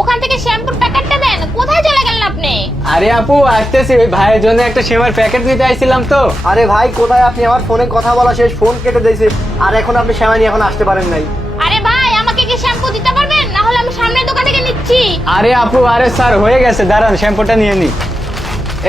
ওখান থেকে শ্যাম্পুর প্যাকেটটা দেন। কোথায় চলে গেলেন আপনি? আরে আপু আসতেছি। ওই ভাইয়ের জন্য একটা সেমার প্যাকেট নিতে আইছিলাম তো। আরে ভাই কোথায় আপনি? আমার ফোনে কথা বলা শেষ ফোন কেটে দিয়েছে। আর এখন আপনি শ্যামা নিয়ে এখন আসতে পারেন নাই। আরে ভাই আমাকে কি শ্যাম্পু দিতে পারবেন? না হলে আমি সামনের দোকান থেকে নিচ্ছি। আরে আপু আরে স্যার হয়ে গেছে। দাঁড়ান শ্যাম্পুটা নিয়ে নি।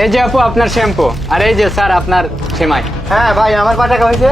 এই যে আপু আপনার শ্যাম্পু। আর এই যে স্যার আপনার সেমাই। হ্যাঁ ভাই আমার টাকা হয়েছে।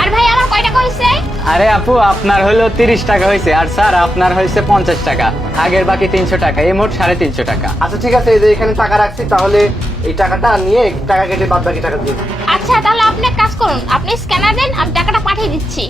আর ভাই আমার কয় টাকা হয়েছে আরে আপু আপনার হলো তিরিশ টাকা হয়েছে আর স্যার আপনার হয়েছে পঞ্চাশ টাকা। আগের বাকি তিনশো টাকা এই মোট সাড়ে তিনশো টাকা। আচ্ছা ঠিক আছে এই যে এখানে টাকা রাখছি তাহলে এই টাকাটা নিয়ে টাকা কেটে বাদ বাকি টাকা দিন। আচ্ছা তাহলে আপনি এক কাজ করুন আপনি স্ক্যানার দেন আমি টাকাটা পাঠিয়ে দিচ্ছি।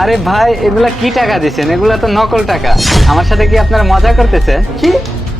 আরে ভাই এগুলা কি টাকা দিচ্ছেন এগুলা তো নকল টাকা। আমার সাথে কি আপনারা মজা করতেছে? কি?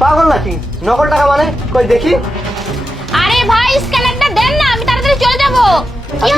পাগল নাকি? নকল টাকা মানে? কই দেখি। আরে ভাই স্ক্যানারটা দেন না আমি তাড়াতাড়ি চলে যাব। কি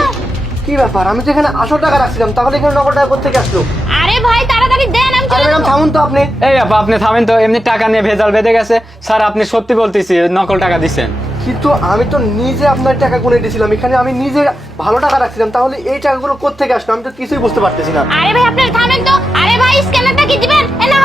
কি ব্যাপার? আমি তো এখানে আসল টাকা রাখছিলাম তাহলে এখানে নকল টাকা কোথেকে আসলো? আরে ভাই তাড়াতাড়ি দেন আমি আরে চলে ম্যাডাম যাব। থামুন তো আপনি। এই আপা আপনি থামেন তো এমনি টাকা নিয়ে ভেজাল বেঁধে গেছে। স্যার আপনি সত্যি বলতেছি নকল টাকা দিচ্ছেন কিন্তু আমি তো নিজে আপনার টাকা গুনে দিয়েছিলাম এখানে আমি নিজে ভালো টাকা রাখছিলাম তাহলে এই টাকাগুলো কোথেকে আসলো? আমি তো কিছুই বুঝতে পারতেছি না। আরে ভাই আপনি থামেন তো। আরে ভাই স্ক্যানারটা কি দিবেন? এ না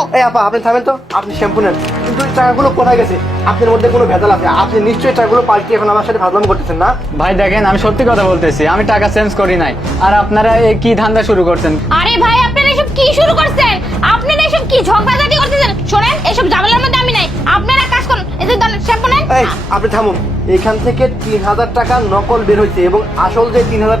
এই আপা আপনি থামেন তো। আপনি শ্যাম্পু নেন। কিন্তু এই টাকাগুলো কোথায় গেছে? আপনার মধ্যে কোনো ভেজাল আছে? আপনি নিশ্চয়ই টাকাগুলো পাল্টি এখন আমার সাথে ভাবলাম করতেছেন না? ভাই দেখেন আমি সত্যি কথা বলতেছি। আমি টাকা চেঞ্জ করি নাই। আর আপনারা এই কি ধান্দা শুরু করছেন? আরে ভাই আপনারা এসব কি শুরু করছেন? আপনারা এসব কি ঝগড়াঝাটি করতেছেন? শোনেন এসব ঝামেলার মধ্যে আমি নাই আপনারা এক কাজ করুন এই যে শ্যাম্পু নেন এই আপনি থামুন। এখান থেকে তিন হাজার টাকা নকল বের হয়েছে এবং আসল যে তিন হাজার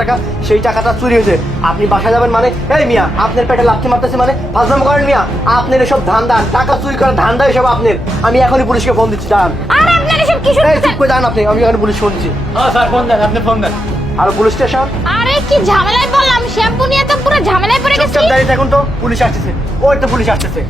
টাকা সেই টাকাটা চুরি হয়েছে। আপনি বাসা যাবেন মানে এই মিয়া আপনার পেটে লাথি মারতেছে মানে ফাজলাম করেন মিয়া আপনার এসব ধান্দা টাকা চুরি করার ধান্দা এসব আপনার। আমি এখনই পুলিশকে ফোন দিচ্ছি দাঁড়ান। আর আপনারা এসব কি শুরু এই চুপ করে দাঁড়ান আপনি আমি এখন পুলিশ ফোন দিচ্ছি। স্যার ফোন দেন আপনি ফোন দেন। আর পুলিশ স্টেশন আরে কি ঝামেলায় বললাম শ্যাম্পু নিয়ে তো পুরো ঝামেলায় পড়ে গেছি। চুপচাপ দাঁড়িয়ে থাকুন তো পুলিশ আসতেছে। ওই তো পুলিশ আসতেছে।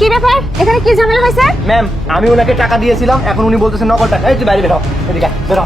কি ব্যাপার? এখানে কি ঝামেলা হয়েছে? ম্যাম আমি ওনাকে টাকা দিয়েছিলাম এখন উনি বলতেছেন নকল টাকা। এই তুই বাইরে বেরো এদিকে বেরো।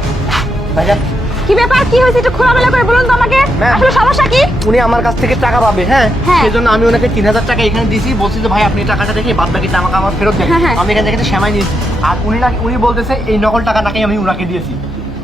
ভাইজান কি ব্যাপার? কি হয়েছে? একটু খোলামেলা করে বলুন তো আমাকে। আসলে সমস্যা কি? উনি আমার কাছ থেকে টাকা পাবে হ্যাঁ? হ্যাঁ। সেই জন্য আমি ওনাকে তিন হাজার টাকা এখানে দিয়েছি বলছি যে ভাই আপনি টাকাটা রেখে বাদ বাকি টাকা আমার ফেরত দেন। হ্যাঁ, হ্যাঁ। আমি এখান থেকে সেমাই নিয়েছি। আর উনি নাকি উনি বলতেছে এই নকল টাকা নাকি আমি ওনাকে দিয়েছি।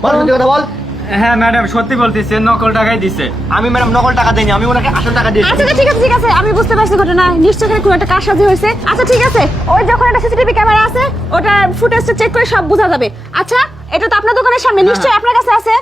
বল কথা বল। হ্যাঁ ম্যাডাম সত্যি বলতেছি নকল টাকাই দিছে। আমি ম্যাডাম নকল টাকা দেইনি আমি ওনাকে আসল টাকা দিয়েছি। আচ্ছা আচ্ছা, ঠিক আছে ঠিক আছে আমি বুঝতে পারছি ঘটনা। নিশ্চয়ই এখানে কোনো একটা কারসাজি হয়েছে। আচ্ছা ঠিক আছে ওই যখন একটা সিসিটিভি ক্যামেরা আছে ওটা ফুটেজটা চেক করে সব বোঝা যাবে। আচ্ছা এটা তো আপনার দোকানের সামনে নিশ্চয়ই আপনার কাছে আছে।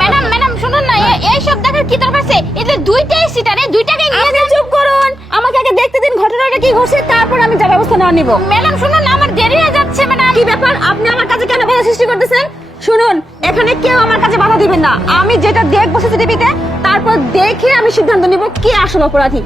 ম্যাডাম ম্যাডাম শুনুন না এই সব দেখার কি দরকার আছে? যে দুইটাই সিটারে দুইটাকে নিয়ে আপনি যান। চুপ করুন আমাকে আগে দেখতে দিন ঘটনাটা কি ঘটছে তারপর আমি যা ব্যবস্থা নেওয়া নিব। ম্যাডাম শুনুন না আমার দেরি হয়ে যাচ্ছে ম্যাডাম। কি ব্যাপার? আপনি আমার কাছে কেন বাধা সৃষ্টি করতেছেন? শুনুন এখানে কেউ আমার কাছে বাধা দিবেন না। আমি যেটা দেখব সিসিটিভিতে তারপর দেখে আমি সিদ্ধান্ত নিব কে আসল অপরাধী।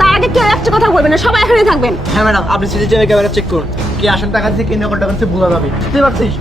তার আগে কেউ একটা কথা বলবেন না সবাই এখানে থাকবেন। হ্যাঁ ম্যাডাম আপনি সিসিটিভি ক্যামেরা চেক করুন। কি আসল টাকা দিচ্ছে কি নকল টাকা দিচ্ছে বোঝা যাবে। বুঝতে পারছিস?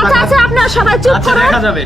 আচ্ছা আচ্ছা আপনারা সবাই চুপ আচ্ছা করুন দেখা যাবে।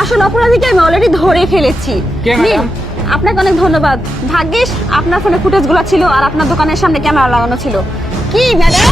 আসল অপরাধীকে আমি অলরেডি ধরে ফেলেছি। কে, ম্যাডাম? আপনাকে অনেক ধন্যবাদ। ভাগ্যিস আপনার ফোনে ফুটেজগুলো ছিল আর আপনার দোকানের সামনে ক্যামেরা লাগানো ছিল। কি ম্যাডাম?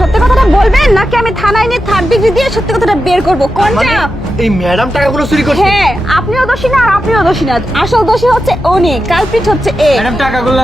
সত্যি কথাটা বলবেন নাকি আমি থানায় নিয়ে থার্ড ডিগ্রি দিয়ে সত্যি কথাটা বের করব? কোনটা? মানে এই ম্যাডাম টাকাগুলো চুরি করছে। হ্যাঁ আপনিও দোষী না আর আপনিও দোষী না। আসল দোষী হচ্ছে উনি কালপিট হচ্ছে এ। ম্যাডাম টাকাগুলো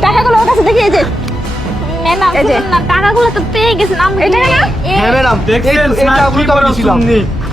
টাকাগুলো ওর কাছে দেখিয়ে যে ম্যাডাম এই যে। না টাকাগুলো তো পেয়ে গেছেন আমি এই না? হ্যাঁ ম্যাডাম দেখছেন টাকাগুলো তো আমি বড়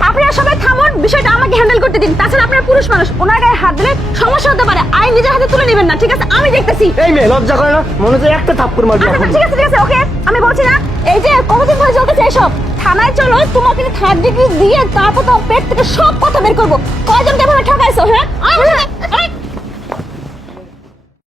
আপনারা সবাই থামুন বিষয়টা আমাকে হ্যান্ডেল করতে দিন। তাছাড়া আপনার পুরুষ মানুষ ওনার গায়ে হাত দিলে সমস্যা হতে পারে। আইন নিজের হাতে তুলে নেবেন না ঠিক আছে? আমি দেখতেছি। এই মেয়ে লজ্জা করে না? মনে হচ্ছে একটা থাপ্পড় মারবি আচ্ছা ঠিক আছে ঠিক আছে ওকে আমি বলছি না। এই যে কতদিন ধরে চলতেছে এসব? থানায় চলো তোমাকে থার্ড ডিগ্রি দিয়ে তারপর তোমার পেট থেকে সব কথা বের করব। কয়জনকে এভাবে ঠকাইছো হ্যাঁ?